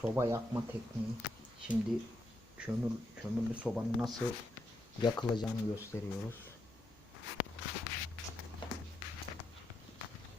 soba yakma tekniği. Şimdi kömür kömürlü sobanın nasıl yakılacağını gösteriyoruz.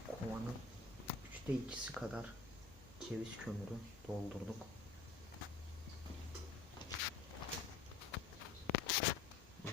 Kovanın üçte ikisi kadar ceviz kömürü doldurduk.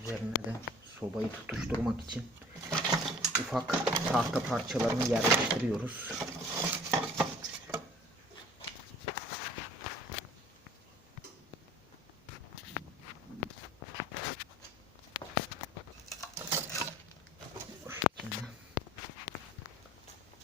Üzerine de sobayı tutuşturmak için ufak tahta parçalarını yerleştiriyoruz.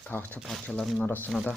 Tahta parçalarının arasına da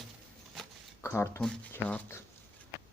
karton, kağıt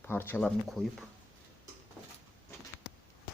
parçalarını koyup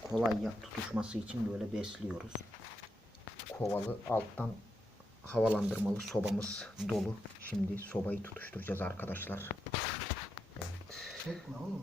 kolay yak tutuşması için böyle besliyoruz. Kovalı alttan havalandırmalı sobamız dolu. Şimdi sobayı tutuşturacağız arkadaşlar. Evet. Çekme oğlum.